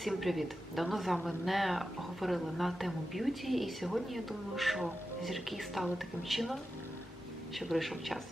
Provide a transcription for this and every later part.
Всім привіт! Давно з вами не говорили на тему б'юті, і сьогодні я думаю, що зірки стали таким чином, що прийшов час.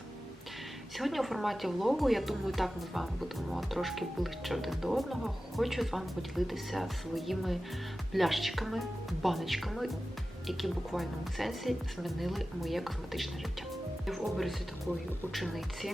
Сьогодні у форматі влогу, я думаю, так ми з вами будемо трошки ближче один до одного. Хочу з вами поділитися своїми пляшчиками, баночками, які в буквальному сенсі змінили моє косметичне життя. Я в образі такої учениці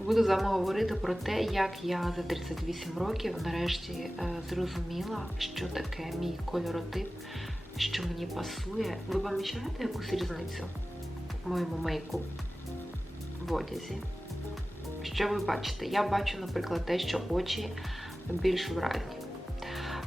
буду з вами говорити про те, як я за 38 років нарешті е, зрозуміла, що таке мій кольоротип, що мені пасує. Ви помічаєте якусь різницю в моєму мейку в одязі? Що ви бачите? Я бачу, наприклад, те, що очі більш вразні.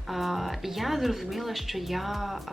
Е, Я зрозуміла, що я е,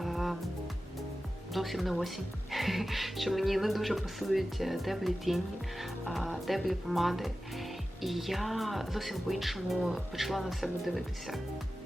зовсім не осінь, що мені не дуже пасують е, теплі тіні, теплі помади. І я зовсім по-іншому почала на себе дивитися.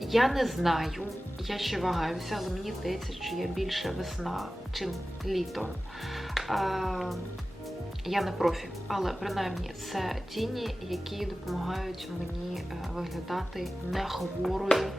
Я не знаю, я ще вагаюся, але мені здається, що я більше весна, чим літо. А, я не профі, але принаймні це тіні, які допомагають мені е, виглядати не хворою,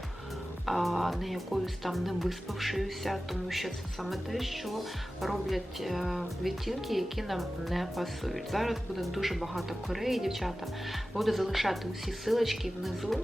не якоюсь там не виспавшися, тому що це саме те, що роблять е, відтінки, які нам не пасують. Зараз буде дуже багато Кореї, дівчата. Буду залишати усі силочки внизу,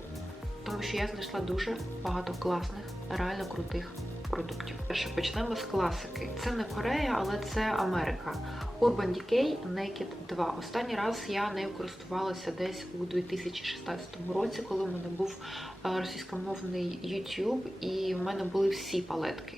тому що я знайшла дуже багато класних, реально крутих продуктів. Перше почнемо з класики. Це не Корея, але це Америка. Urban Decay Naked 2. Останній раз я нею користувалася десь у 2016 році, коли в мене був е, російськомовний YouTube, і в мене були всі палетки.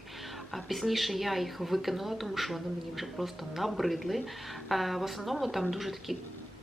А пізніше я їх викинула, тому що вони мені вже просто набридли. Е, В основному там дуже такі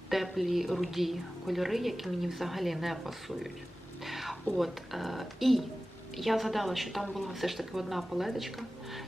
теплі руді кольори, які мені взагалі не пасують. От, е, і я згадала, що там була все ж таки одна палеточка,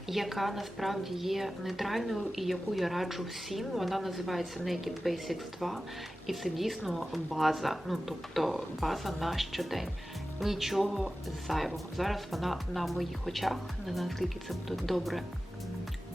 яка насправді є нейтральною і яку я раджу всім. Вона називається Naked Basics 2, і це дійсно база, ну тобто база на щодень. Нічого зайвого. Зараз вона на моїх очах, не знаю, наскільки це буде добре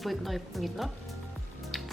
видно і помітно.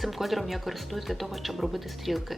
Цим кольором я користуюсь для того, щоб робити стрілки.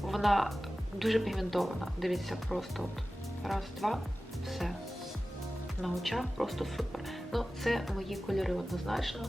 Вона дуже пігментована. Дивіться, просто от раз, два, все на очах просто супер. Ну, це мої кольори однозначно.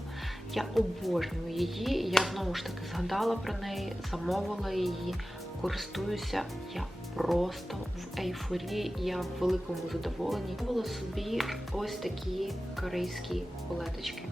Я обожнюю її. Я знову ж таки згадала про неї, замовила її, користуюся. Я просто в ейфорії, я в великому задоволенні. Купила собі ось такі корейські палеточки.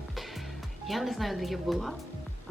Я не знаю, де я була,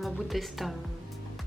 мабуть, десь там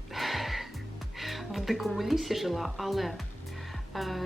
в дикому лісі жила, але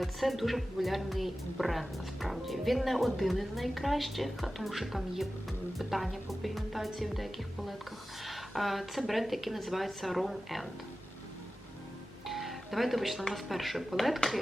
це дуже популярний бренд насправді. Він не один із найкращих, тому що там є питання по пігментації в деяких палетках. Е, Це бренд, який називається Roam End. Давайте почнемо з першої палетки,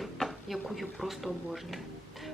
яку я просто обожнюю.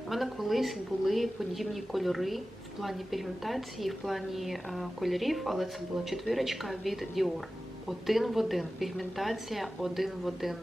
У мене колись були подібні кольори в плані пігментації, в плані е, кольорів, але це була четвірочка від Dior. Один в один. Пігментація один в один.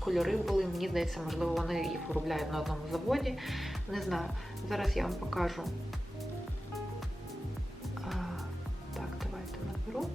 Кольори були, мені здається, можливо, вони їх виробляють на одному заводі. Не знаю. Зараз я вам покажу. А, так, давайте наберу.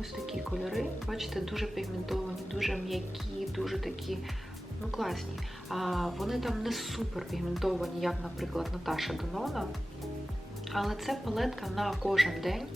Ось такі кольори. Бачите, дуже пігментовані, дуже м'які, дуже такі ну, класні. А, вони там не супер пігментовані, як, наприклад, Наташа Денона. Але це палетка на кожен день.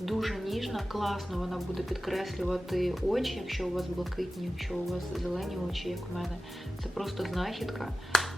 Дуже ніжна, класно вона буде підкреслювати очі, якщо у вас блакитні, якщо у вас зелені очі, як у мене. Це просто знахідка.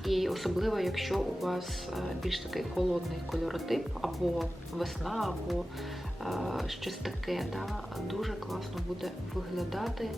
І особливо, якщо у вас е, більш такий холодний кольоротип, або весна, або е, щось таке, да, дуже класно буде виглядати.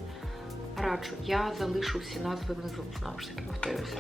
Раджу, я залишу всі назви внизу, знову ж таки повторюся.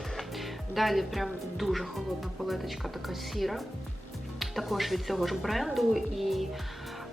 Далі прям дуже холодна палеточка, така сіра, також від цього ж бренду. І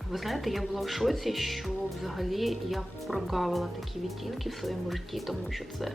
ви знаєте, я була в шоці, що взагалі я прогавила такі відтінки в своєму житті, тому що це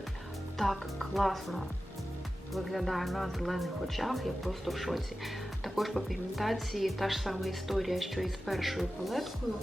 так класно виглядає на зелених очах, я просто в шоці. Також по пігментації та ж сама історія, що і з першою палеткою.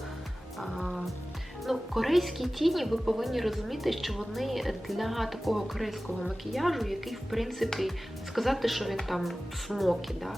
Ну, корейські тіні, ви повинні розуміти, що вони для такого корейського макіяжу, який, в принципі, сказати, що він там смокі, да?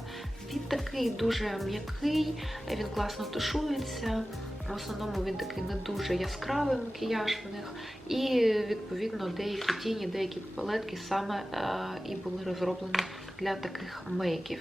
він такий дуже м'який, він класно тушується, В основному він такий не дуже яскравий макіяж в них. І, відповідно, деякі тіні, деякі палетки саме е, і були розроблені для таких мейків.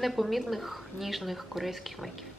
Непомітних, ніжних корейських мейків.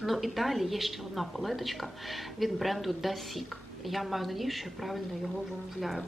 Ну і далі є ще одна палеточка від бренду Dasik. Я маю надію, що я правильно його вимовляю.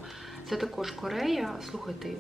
Це також Корея. Слухайте,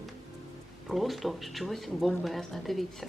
просто щось бомбезне. Дивіться.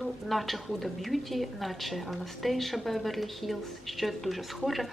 Ну, наче Huda Beauty, наче Anastasia Beverly Hills, щось дуже схоже.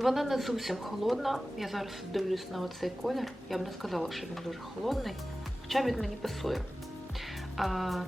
Вона не зовсім холодна. Я зараз дивлюсь на оцей колір. Я б не сказала, що він дуже холодний, хоча він мені пасує.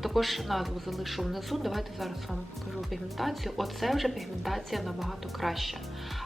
Також назву залишу внизу. Давайте зараз вам покажу пігментацію. Оце вже пігментація набагато краща.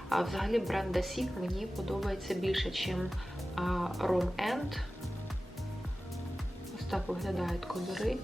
А взагалі бренд Dasik мені подобається більше, ніж Rom End. Ось так виглядають кольори.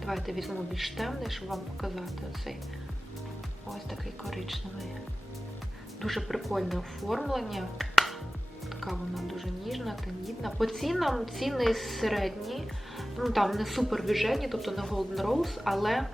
Давайте візьму більш темний, щоб вам показати оцей ось такий коричневий. Дуже прикольне оформлення. Така вона дуже ніжна, тендітна. По цінам ціни середні, ну там не супер бюджетні, тобто не Golden Rose, але е,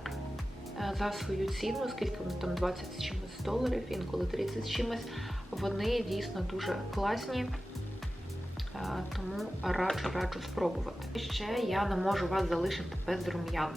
за свою ціну, скільки вони там 20 з чимось доларів, інколи 30 з чимось, вони дійсно дуже класні. Е, Тому раджу раджу спробувати. І Ще я не можу вас залишити без рум'ян.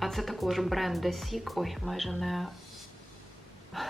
А це також бренд Dasik. Ой, майже не,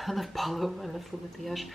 не впало в мене, слухайте, я ж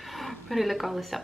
перелякалася.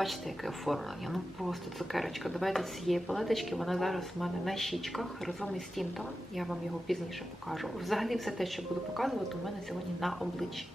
Бачите, яке оформлення? Ну просто цукерочка. Давайте з цієї палеточки, вона зараз в мене на щічках разом із тінтом. Я вам його пізніше покажу. Взагалі, все те, що буду показувати, у мене сьогодні на обличчі.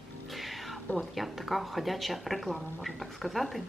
От, я така ходяча реклама, можна так сказати.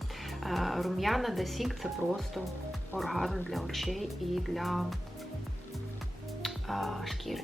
Е, Рум'яна Dasik це просто оргазм для очей і для шкіри.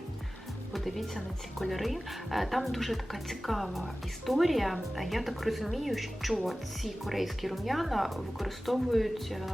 Подивіться на ці кольори. Е, Там дуже така цікава історія. Я так розумію, що ці корейські рум'яна використовують е,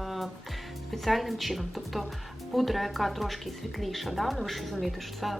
спеціальним чином. Тобто пудра, яка трошки світліша, да? ну ви ж розумієте, що це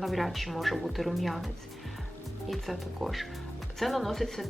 навряд чи може бути рум'янець. І це також. Це наноситься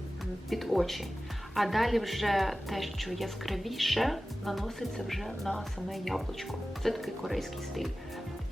під очі. А далі вже те, що яскравіше, наноситься вже на саме яблучко. Це такий корейський стиль.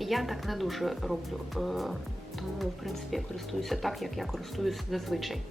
Я так не дуже роблю, е, тому, в принципі, я користуюся так, як я користуюся зазвичай.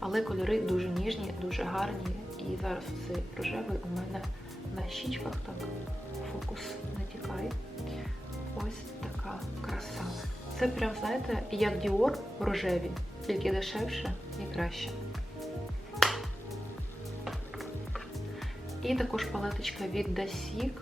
Але кольори дуже ніжні, дуже гарні. І зараз цей рожевий у мене на щічках так фокус не тікає. Ось така краса. Це прям, знаєте, як Dior рожеві, тільки дешевше і краще. І також палеточка від Dasik.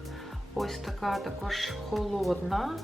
Ось така також холодна.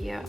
Є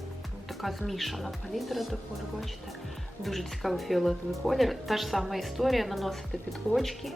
така змішана палітра, також, бачите. Дуже цікавий фіолетовий колір. Та ж сама історія, наносите під очки,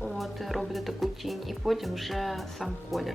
от, робите таку тінь, і потім вже сам колір.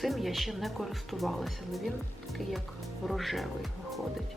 Цим я ще не користувалася, але він такий як рожевий виходить.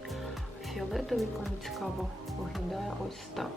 Фіолетовий, кому цікаво, виглядає ось так.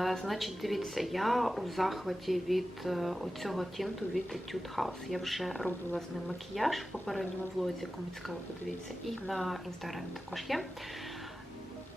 А, Значить, дивіться, я у захваті від е, оцього тінту від Etude House. Я вже робила з ним макіяж в попередньому влозі, кому цікаво, подивіться. І на інстаграмі також є.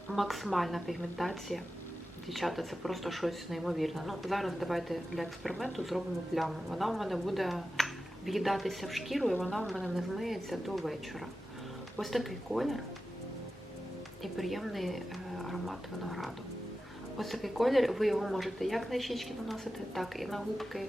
Максимальна пігментація. Дівчата, це просто щось неймовірне. Ну, зараз давайте для експерименту зробимо пляму. Вона в мене буде в'їдатися в шкіру, і вона в мене не змиється до вечора. Ось такий колір і приємний е, аромат винограду. Ось такий колір, ви його можете як на щічки наносити, так і на губки.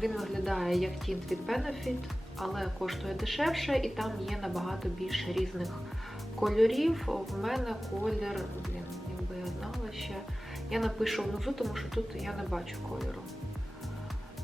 Він виглядає як тінт від Benefit, але коштує дешевше і там є набагато більше різних кольорів. В мене колір, блін, якби я знала ще. Я напишу внизу, тому що тут я не бачу кольору.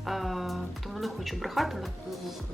А, тому не хочу брехати,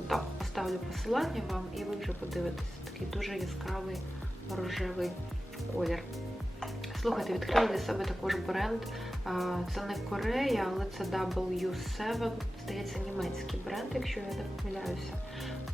так, поставлю посилання вам і ви вже подивитесь. Такий дуже яскравий рожевий колір. Слухайте, відкрила для себе також бренд. Це не Корея, але це W7, здається, німецький бренд, якщо я не помиляюся.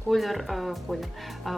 Колір, колір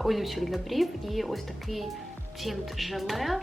олівчик для брів і ось такий тінт желе.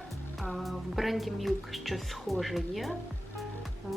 В бренді Milk щось схоже є.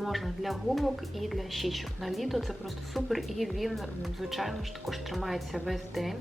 Можна для губок і для щічок. На літо це просто супер, і він, звичайно ж, також тримається весь день.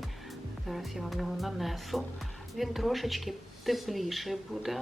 Зараз я вам його нанесу. Він трошечки тепліший буде.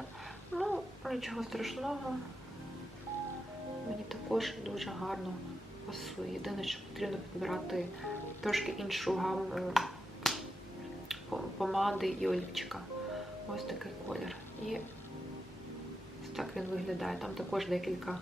Ну, нічого страшного. Мені також дуже гарно пасує. Єдине, що потрібно підбирати трошки іншу гамму помади і олівчика. Ось такий колір. І ось так він виглядає. Там також декілька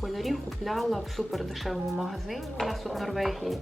кольорів купляла в супер дешевому магазині у нас в Норвегії.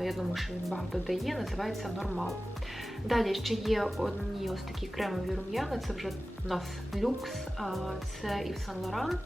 Е, Я думаю, що він багато дає, називається Нормал. Далі ще є одні ось такі кремові рум'яна, це вже у нас люкс, це Yves Saint Laurent.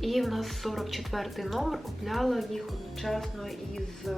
І в нас 44 номер, купляла їх одночасно із е,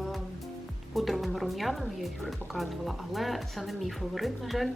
пудровими рум'янами, я їх вже показувала, але це не мій фаворит, на жаль.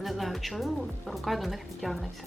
Не знаю чому, рука до них не тягнеться.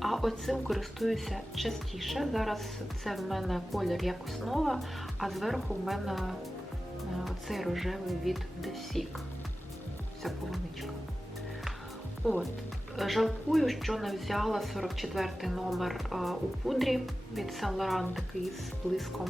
А оцим користуюся частіше. Зараз це в мене колір як основа, а зверху в мене оцей рожевий від Desik. Ця полуничка. От. Жалкую, що не взяла 44-й номер у пудрі від Saint Laurent, такий з блиском.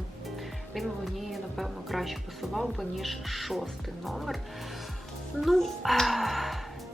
Він мені, напевно, краще пасував би, ніж шостий номер. Ну,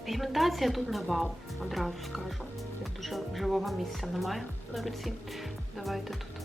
пігментація тут не вау, одразу скажу. Дуже живого місця немає на руці. Давайте тут.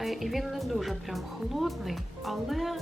Е, І він не дуже прям холодний, але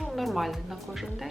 ну, нормальний на кожен день.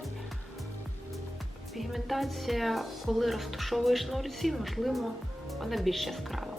Пігментація, коли розташовуєш на руці, можливо, вона більш яскрава.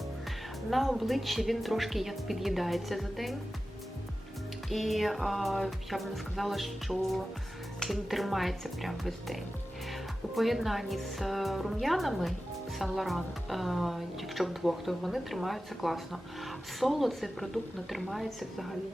На обличчі він трошки як під'їдається за день. І а, я б не сказала, що він тримається прям весь день. У поєднанні з е, рум'янами Saint Laurent, е, якщо вдвох, то вони тримаються класно. Соло цей продукт не тримається взагалі.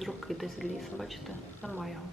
З руки десь зліз, бачите? Немає його.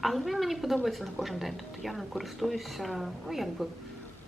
Але він мені подобається на кожен день. Тобто я ним користуюся, ну якби.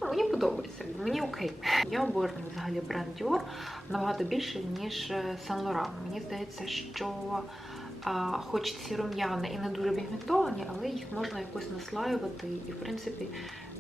Ну, мені подобається, мені окей. Я обожнюю взагалі бренд Dior набагато більше, ніж е, Saint Laurent. Мені здається, що а, хоч ці рум'яни і не дуже пігментовані, але їх можна якось наслаювати, і в принципі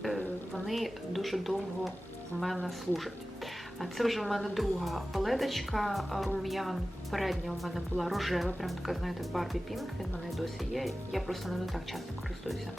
е, вони дуже довго в мене служать. Це вже в мене друга палеточка рум'ян. Передня у мене була рожева, прям така, знаєте, Barbie Pink, він в мене досі є. Я просто не так часто користуюся.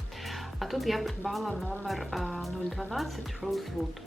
А тут я придбала номер е, 012 Rosewood.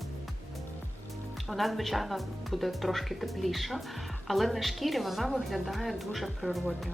Вона, звичайно, буде трошки тепліша, але на шкірі вона виглядає дуже природньо.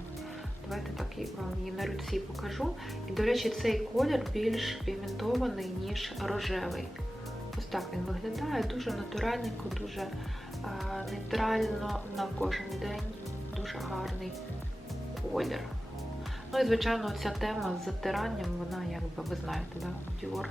Давайте так вам її на руці покажу. І, до речі, цей колір більш пігментований, ніж рожевий. Ось так він виглядає, дуже натуральненько, дуже е, нейтрально на кожен день, дуже гарний колір. Ну і, звичайно, ця тема з затиранням, вона, якби ви знаєте, да, Dior.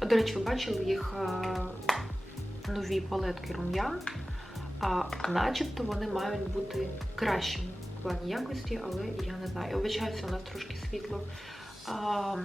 До речі, ви бачили їх е, нові палетки рум'ян, а начебто вони мають бути кращими в плані якості, але я не знаю. Обичається у нас трошки світло. А,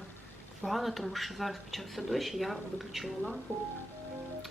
погано, тому що зараз почався дощ, і я виключила лампу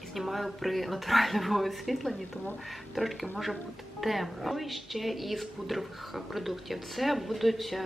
і знімаю при натуральному освітленні, тому трошки може бути темно. Ну і ще із пудрових продуктів. Це будуть е,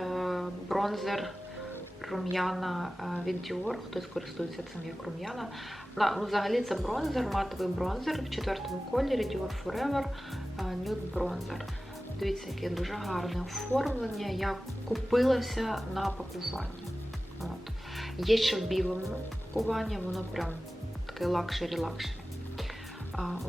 бронзер рум'яна е, від Dior. Хтось користується цим як рум'яна. Ну, взагалі це бронзер, матовий бронзер в четвертому кольорі Dior Forever е, Nude Bronzer. Дивіться, яке дуже гарне оформлення. Я купилася на пакування. Є ще в білому пакуванні, воно прям таке лакшері-лакшері.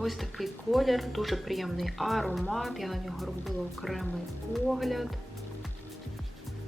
Ось такий колір, дуже приємний аромат. Я на нього робила окремий погляд.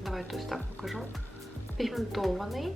Давайте ось так покажу. Пігментований,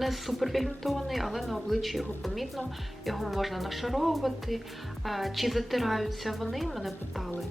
не супер пігментований, але на обличчі його помітно. Його можна нашаровувати. Чи затираються вони, мене питали.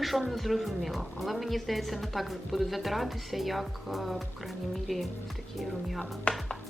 Поки що не зрозуміло, але мені здається, не так будуть затиратися, як, по крайній мірі, ось такі рум'яна.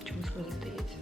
Чомусь мені здається.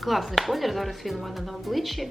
Класний колір, зараз він у мене на обличчі.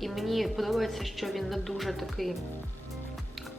І мені подобається, що він не дуже такий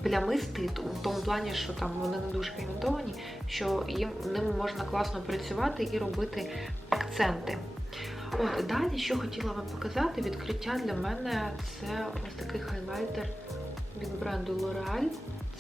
плямистий, в тому плані, що там вони не дуже пігментовані, що їм ними можна класно працювати і робити акценти. От, далі, що хотіла вам показати, відкриття для мене це ось такий хайлайтер від бренду L'Oreal.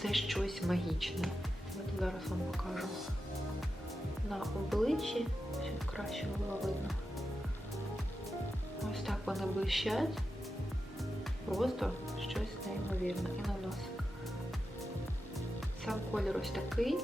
Це щось магічне. Давайте зараз вам покажу. На обличчі, щоб краще було видно. Ось так вони блищать. Просто щось неймовірне. І на носик. Сам колір ось такий.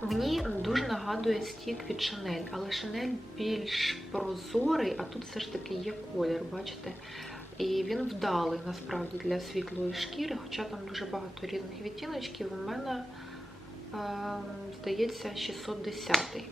Мені дуже нагадує стік від Chanel, але Chanel більш прозорий, а тут все ж таки є колір, бачите? І він вдалий насправді для світлої шкіри, хоча там дуже багато різних відтіночків. У мене, е, здається, 610-й.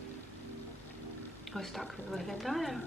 Ось так він виглядає.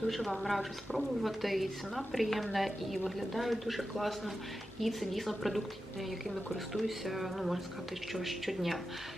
Дуже вам раджу спробувати. І ціна приємна, і виглядає дуже класно. І це дійсно продукт, яким я користуюся, ну можна сказати, що щодня.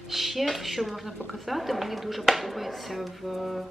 Ще що можна показати, мені дуже подобається в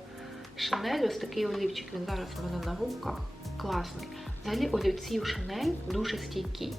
Шанель ось такий олівчик. Він зараз у мене на губках. Класний. Взагалі олівці у Шанель дуже стійкі.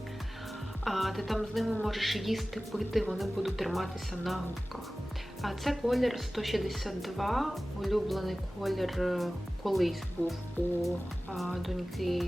А ти там з ними можеш їсти, пити, вони будуть триматися на губках. А це колір 162, улюблений колір е, колись був у а, доньки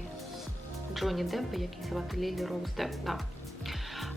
Джоні Деппа, який звати Лілі Роуз Депп. Да.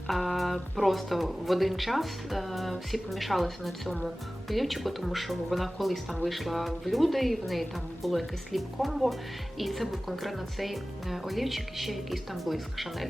А, просто в один час а, всі помішалися на цьому олівчику, тому що вона колись там вийшла в люди, і в неї там було якесь сліп-комбо, і це був конкретно цей е, олівчик і ще якийсь там блиск Шанель.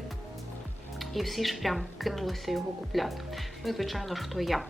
І всі ж прям кинулися його купляти. Ну і звичайно ж, хто я.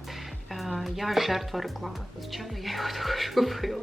Е, Я жертва реклами. Звичайно, я його також купила.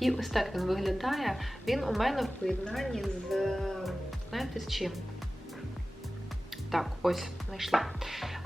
І ось так він виглядає. Він у мене в поєднанні з. Знаєте, з чим? Так, ось знайшла.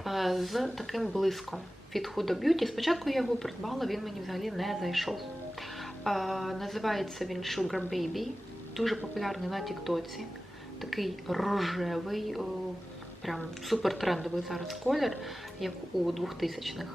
Е, З таким блиском від Huda Beauty. Спочатку я його придбала, він мені взагалі не зайшов. Називається він Sugar Baby. Дуже популярний на Тіктоці. Такий рожевий, прям супер трендовий зараз колір, як у 2000-х.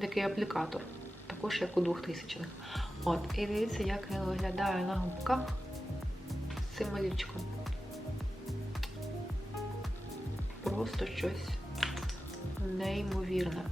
Такий аплікатор, також як у 2000-х. От, і дивіться, як він виглядає на губках з цим олівчиком. Просто щось неймовірне.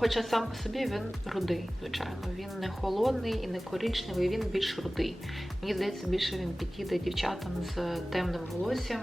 Хоча сам по собі він рудий, звичайно. Він не холодний і не коричневий, він більш рудий. Мені здається, більше він підійде дівчатам з темним волоссям,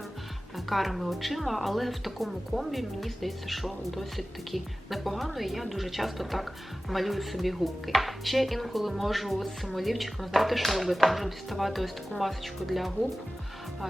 карими очима, але в такому комбі мені здається, що досить таки непогано, і я дуже часто так малюю собі губки. Ще інколи можу з цим олівчиком, знаєте, що робити? Можу діставати ось таку масочку для губ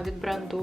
від бренду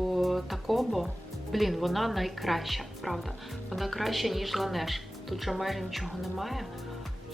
Takobo. Блін, вона найкраща, правда. Вона краща, ніж Laneige. Тут же майже нічого немає.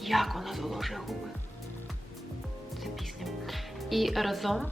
Як вона зволожує губи? Це пісня. І разом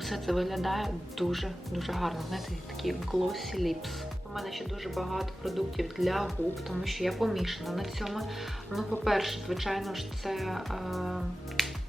все це виглядає дуже-дуже гарно. Знаєте, такі glossy lips. У мене ще дуже багато продуктів для губ, тому що я помішана на цьому. Ну, по-перше, звичайно ж, це е,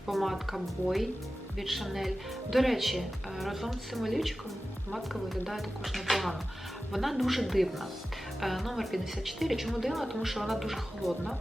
помадка Boy від Chanel. До речі, е, разом з цим олівчиком помадка виглядає також непогано. Вона дуже дивна. Е, Номер 54. Чому дивна? Тому що вона дуже холодна.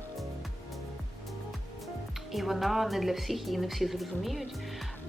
І вона не для всіх, її не всі зрозуміють.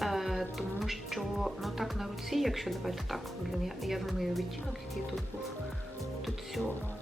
Е, тому що, ну так на руці, якщо давайте так, блін, я, змию відтінок, який тут був до цього.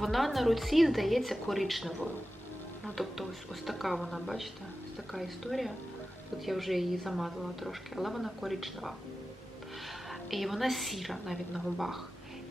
Вона на руці здається коричневою. Ну, тобто, ось, ось така вона, бачите, ось така історія. Тут я вже її замазала трошки, але вона коричнева. І вона сіра навіть на губах.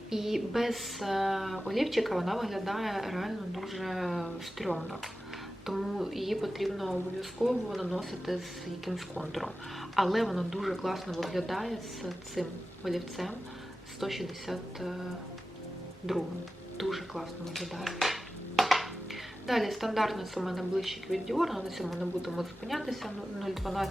І без е, олівчика вона виглядає реально дуже стрьомно. Тому її потрібно обов'язково наносити з якимсь контуром. Але вона дуже класно виглядає з цим олівцем 162. Дуже класно виглядає. Далі стандартно це у мене блищик від Dior, але на цьому не будемо зупинятися 0,12.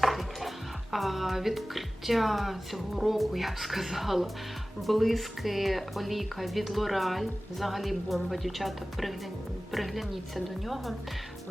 А відкриття цього року, я б сказала, блиски олійка від L'Oreal. Взагалі бомба, дівчата, пригля... пригляніться до нього.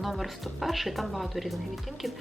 Номер 101, там багато різних відтінків.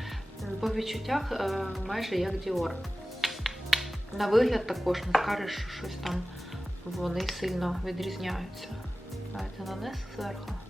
По відчуттях е, майже як Dior. На вигляд також не скажеш, що щось там вони сильно відрізняються. Давайте нанес зверху.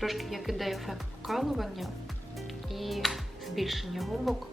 Трошки як іде ефект покалування і збільшення губок.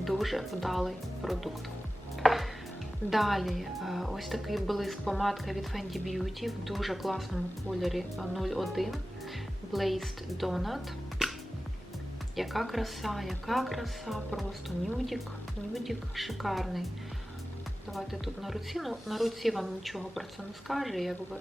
Дуже вдалий продукт. Далі, ось такий блиск помадка від Fenty Beauty в дуже класному кольорі 01 Blazed Donut. Яка краса, яка краса, просто нюдік, нюдік шикарний. Давайте тут на руці. Ну, на руці вам нічого про це не скаже, якби,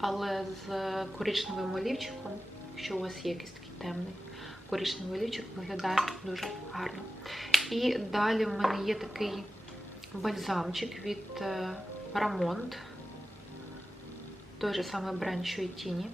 але з коричневим олівчиком, якщо у вас є якийсь такий темний коричневий олівчик, виглядає дуже гарно. І далі в мене є такий бальзамчик від Paramount. Той же самий бренд, що і Тіні.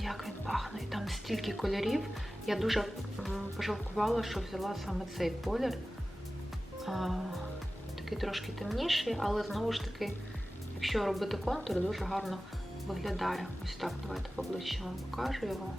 Як він пахне, і там стільки кольорів. Я дуже пожалкувала, що взяла саме цей колір. Такий трошки темніший, але знову ж таки, якщо робити контур, дуже гарно виглядає. Ось так, давайте в обличчя вам покажу його.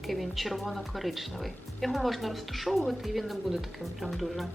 Такий він червоно-коричневий. Його можна розташовувати і він не буде таким прям дуже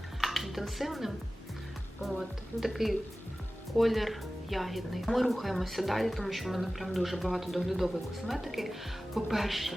інтенсивним. От, Він такий колір ягідний. Ми рухаємося далі, тому що в мене прям дуже багато доглядової косметики. По-перше,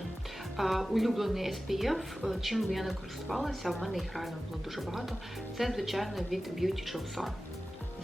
улюблений SPF, е, чим би я не користувалася, а в мене їх реально було дуже багато. Це, звичайно, від Beauty Johnson.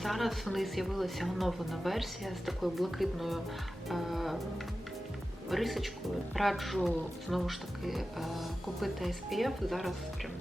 Зараз в них з'явилася оновлена версія з такою блакитною е, рисочкою. Раджу знову ж таки е, купити SPF. Зараз прям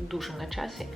дуже на часі.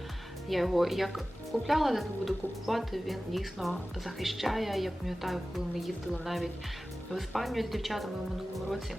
Я його як купляла, так і буду купувати. Він дійсно захищає. Я пам'ятаю, коли ми їздили навіть в Іспанію з дівчатами в минулому році,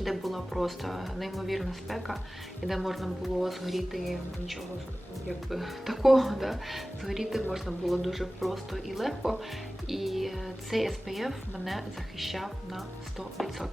де була просто неймовірна спека, і де можна було згоріти нічого якби такого, да? згоріти можна було дуже просто і легко. І цей SPF мене захищав на 100%.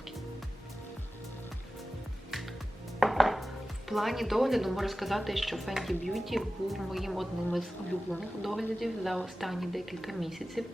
В плані догляду можу сказати, що Fenty Beauty був моїм одним із улюблених доглядів за останні декілька місяців.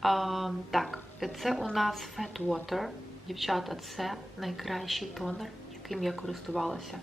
А, так, це у нас Fat Water. Дівчата, це найкращий тонер, яким я користувалася.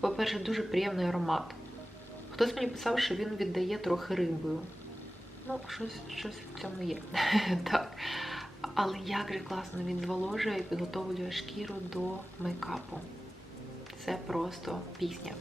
По-перше, дуже приємний аромат. Хтось мені писав, що він віддає трохи рибою. Ну, щось, щось в цьому є. так. Але як же класно він зволожує і підготовлює шкіру до мейкапу. Це просто пісня.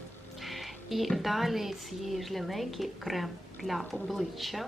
І далі цієї ж лінейки крем для обличчя.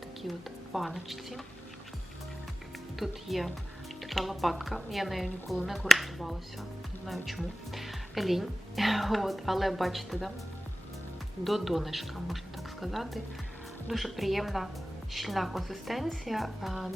Такі от баночці. Тут є така лопатка, я нею ніколи не користувалася, не знаю чому. Лінь. От, але бачите, да? до донышка, можна так сказати. Дуже приємна щільна консистенція,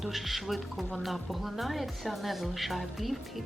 дуже швидко вона поглинається, не залишає плівки.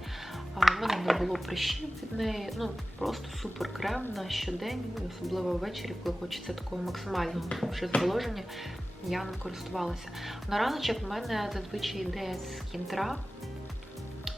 В мене не було прищів від неї. Ну, просто супер крем на щодень, особливо ввечері, коли хочеться такого максимального вже зволоження. Я ним користувалася. На раночок в мене зазвичай йде скінтра.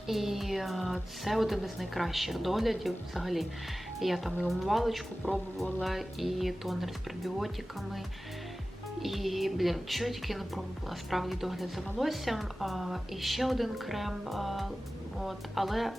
І це один із найкращих доглядів взагалі. Я там і умивалочку пробувала, і тонер з пробіотиками. І, блін, що я тільки не пробувала, справді догляд за волоссям. А, І ще один крем. А, от, Але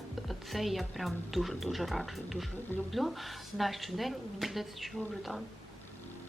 це я прям дуже-дуже раджу, дуже люблю. На щодень, мені здається, чого вже там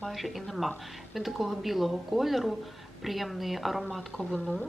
майже і нема. Він такого білого кольору, приємний аромат ковуну.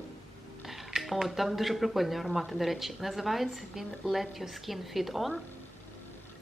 От, Там дуже прикольні аромати, до речі. Називається він Let Your Skin Fit On.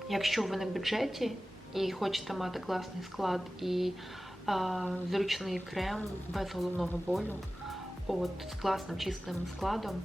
Якщо ви на бюджеті і хочете мати класний склад і а, зручний крем без головного болю, от, з класним чистим складом.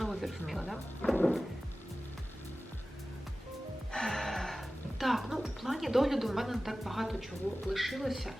Ну, ви зрозуміли, так? Да? Так, ну плані догляду в мене не так багато чого лишилося.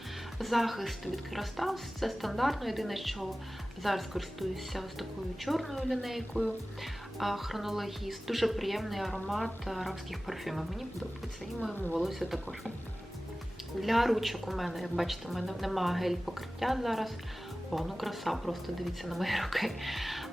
Захист від керастаз це стандартно. Єдине, що зараз користуюся ось такою чорною лінейкою хронологіст. Дуже приємний аромат арабських парфюмів. Мені подобається і моєму волосю також. Для ручок у мене, як бачите, у мене немає гель-покриття зараз. О, ну краса, просто дивіться на мої руки.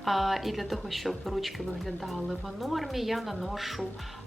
А, І для того, щоб ручки виглядали в нормі, я наношу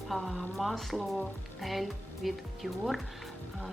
а, масло гель від Dior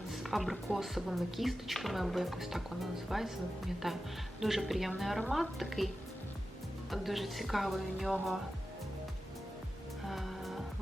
з абрикосовими кісточками, або якось так воно називається, не пам'ятаю. Дуже приємний аромат, такий дуже цікавий у нього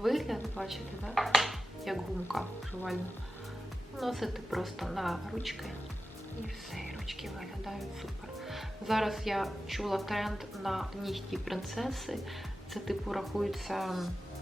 вигляд, бачите, так? як гумка жувальна. Носити просто на ручки. І все, і ручки виглядають супер. Зараз я чула тренд на нігті принцеси. Це, типу, рахуються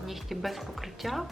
нігті без покриття,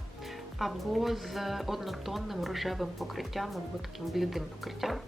або з однотонним рожевим покриттям, або таким блідим покриттям.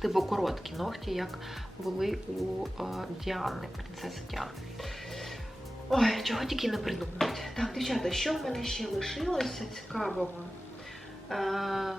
Типу короткі ногті, як були у Діани, принцеси Діани. Ой, чого тільки не придумають. Так, дівчата, що в мене ще лишилося цікавого? Е,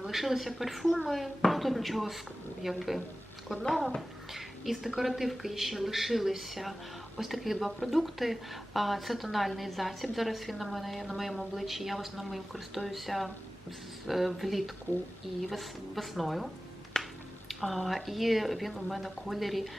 лишилися парфуми, ну тут нічого якби, складного. Із декоративки ще лишилися ось такі два продукти. Це тональний засіб. Зараз він на мене на моєму обличчі. Я в основному їм користуюся влітку і весною. І він у мене в кольорі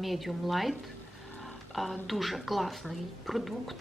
Medium Light. Дуже класний продукт,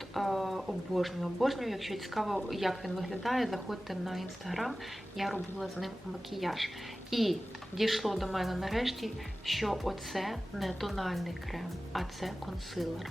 обожнюю, обожнюю. Якщо цікаво, як він виглядає, заходьте на інстаграм. Я робила з ним макіяж. І дійшло до мене нарешті, що оце не тональний крем, а це консилер.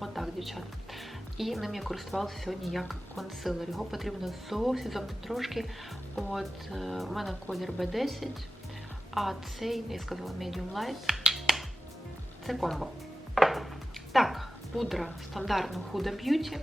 Отак, дівчата. І ним я користувалася сьогодні як консилер. Його потрібно зовсім зовсім трошки. От е, в мене колір B10, а цей, я сказала, medium light. Це комбо. Так, пудра стандартна Huda Beauty,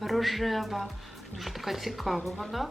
рожева, дуже така цікава вона,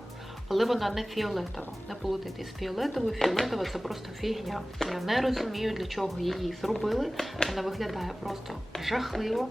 але вона не фіолетова. Не плутайте з фіолетовою. Фіолетова це просто фігня. Я не розумію, для чого її зробили. Вона виглядає просто жахливо.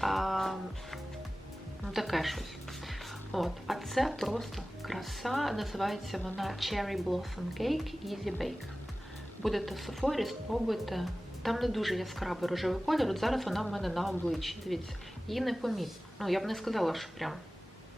А, ну, таке щось. От, а це просто краса. Називається вона Cherry Blossom Cake Easy Bake. Будете в Sephora, спробуйте. Там не дуже яскравий рожевий колір. От зараз вона в мене на обличчі. Дивіться, її не помітно. Ну, я б не сказала, що прям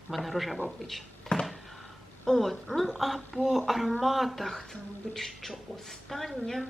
в мене рожеве обличчя. От, ну а по ароматах це, мабуть, що останнє.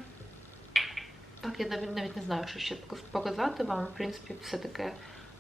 Так, я навіть навіть не знаю, що ще показати вам. В принципі, все таке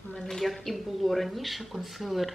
в мене як і було раніше, консилер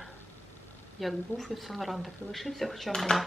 як був, і Laurent так і лишився, хоча в мене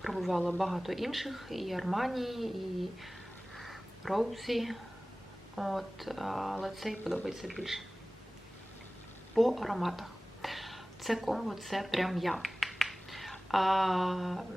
пробувала багато інших, і Armani, і Rosie. От, але цей подобається більше. По ароматах. Це комбо, це прям я.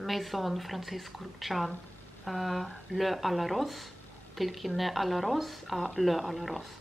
Maison Francis Kurkdjian Le à la Rose, тільки не à la Rose, а Le à la Rose.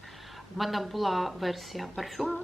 В мене була версія парфюму,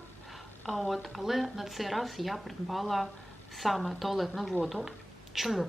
от, але на цей раз я придбала саме туалетну воду. Чому?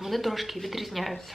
Вони трошки відрізняються.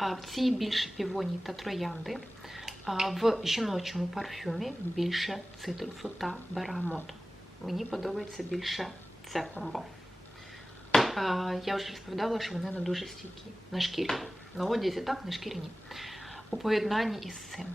В цій більше півоні та троянди, в жіночому парфюмі більше цитрусу та бергамоту. Мені подобається більше це комбо. Я вже розповідала, що вони не дуже стійкі на шкірі. На одязі так, на шкірі ні. У поєднанні із цим.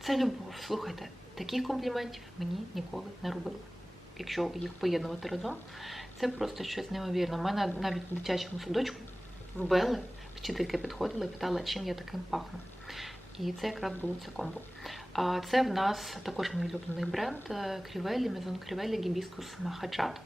Це любов. Слухайте, таких компліментів мені ніколи не робили. Якщо їх поєднувати разом, це просто щось неймовірне. У мене навіть в дитячому садочку в Белли вчительки підходили і питала, чим я таким пахну. І це якраз було це комбо. А це в нас також мій улюблений бренд Крівелі, Мезон Крівелі Гібіскус Махаджат.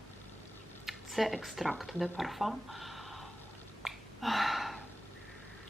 Це екстракт де парфам.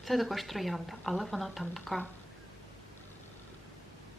Це також троянда, але вона там така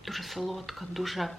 дуже солодка, дуже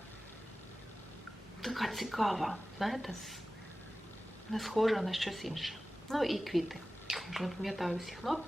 така цікава, знаєте, не схожа на щось інше. Ну і квіти. Вже не пам'ятаю всіх нот.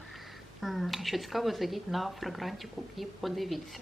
Якщо цікаво, зайдіть на фрагрантику і подивіться.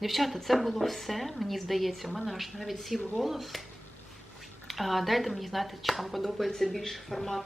Дівчата, це було все. Мені здається, в мене аж навіть сів голос. Дайте мені знати, чи вам подобається більше формат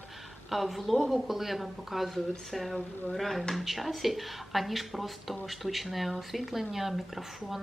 влогу, коли я вам показую це в реальному часі, аніж просто штучне освітлення, мікрофон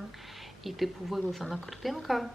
і, типу, вилизана картинка.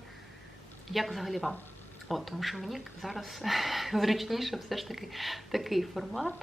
Як взагалі вам? От, тому що мені зараз зручніше все ж таки такий формат.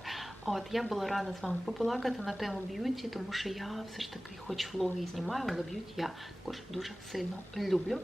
От, я була рада з вами побалакати на тему б'юті, тому що я все ж таки, хоч влоги знімаю, але б'юті я також дуже сильно люблю.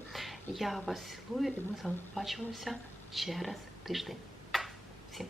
Я вас цілую і ми з вами побачимося через тиждень.